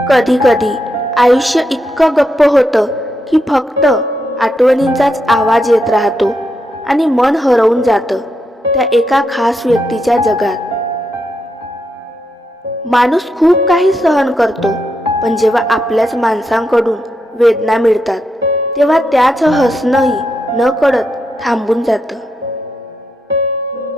कधी कधी आयुष्य इतकं गप्प होतं की फक्त आठवणींचाच आवाज येत राहतो आणि मन हरवून जातं त्या एका खास व्यक्तीच्या जगात. माणूस खूप काही सहन करतो पण जेव्हा आपल्याच माणसांकडून वेदना मिळतात तेव्हा त्याच हसणंही न कळत थांबून जातं.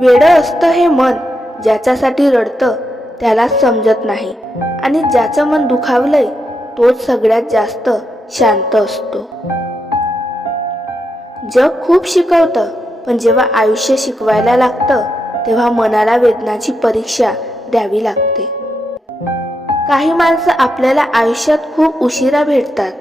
वेडं असतं हे मन ज्याच्यासाठी रडतं त्याला समजत नाही. आणि ज्याचं मन दुखावलंय तोच सगळ्यात जास्त शांत असतो. जग खूप शिकवतं पण जेव्हा आयुष्य शिकवायला लागतं तेव्हा मनाला वेदनाची परीक्षा द्यावी लागते. काही माणसं आपल्याला आयुष्यात खूप उशिरा भेटतात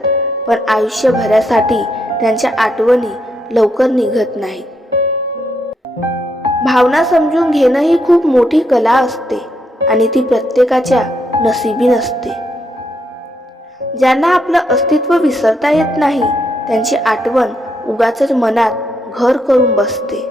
पण आयुष्यभरासाठी त्यांच्या आठवणी लवकर निघत नाहीत. भावना समजून घेणं ही खूप मोठी कला असते. आणि ती प्रत्येकाच्या नसिबी नसते. ज्यांना आपलं अस्तित्व विसरता येत नाही त्यांची आठवण उगाच मनात घर करून बसते.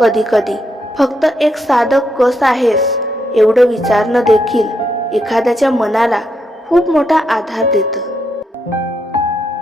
कधी कधी फक्त एक साधक कस आहेस एवढं विचारणं देखील एखाद्याच्या मनाला खूप मोठा आधार देतं.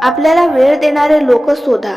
आपल्याला वेळ देणारे लोक शोधा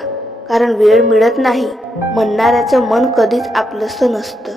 कारण वेळ मिळत नाही म्हणणाऱ्याचं मन कधीच आपलंसं नसतं.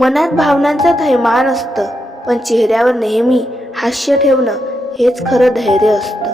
मनात भावनांचा थैमान असतं पण चेहऱ्यावर नेहमी हास्य ठेवणं हेच खरं धैर्य असतं.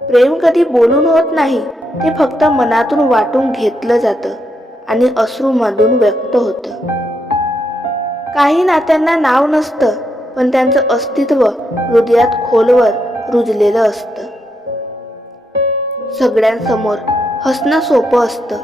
प्रेम कधी बोलून होत नाही ते फक्त मनातून वाटून घेतलं जातं आणि अश्रूमधून व्यक्त होतं. काही नात्यांना नाव नसतं पण त्यांचं अस्तित्व हृदयात खोलवर रुजलेलं असतं. सगळ्यांसमोर हसणं सोपं असतं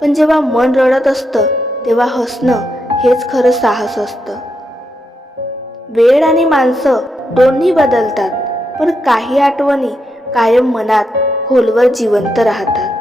पण जेव्हा मन रडत असतं तेव्हा हसणं हेच खरं साहस असतं. वेळ आणि माणसं दोन्ही बदलतात पण काही आठवणी कायम मनात खोलवर जिवंत राहतात.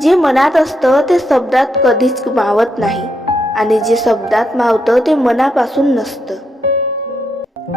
जे मनात असतं ते शब्दात कधीच मावत नाही आणि जे शब्दात मावतं ते मनापासून नसतं.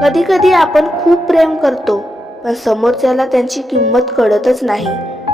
कधी कधी आपण खूप प्रेम करतो पण समोरच्याला त्यांची किंमत कळतच नाही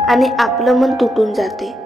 आणि आपलं मन तुटून जाते.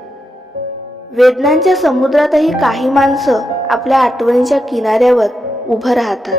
वेदनांच्या समुद्रातही काही माणसं आपल्या आठवणीच्या किनाऱ्यावर उभं राहतात.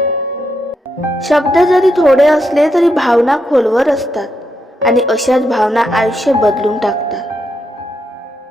शब्द जरी थोडे असले तरी भावना खोलवर असतात आणि अशाच भावना आयुष्य बदलून टाकतात.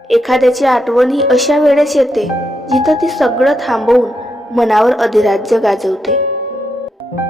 एखाद्याची आठवण ही अशा वेळेस येते जिथं ती सगळं थांबवून मनावर अधिराज्य गाजवते.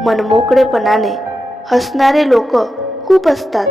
मनमोकळेपणाने हसणारे लोक खूप असतात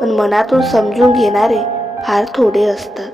पण मनातून समजून घेणारे फार थोडे असतात.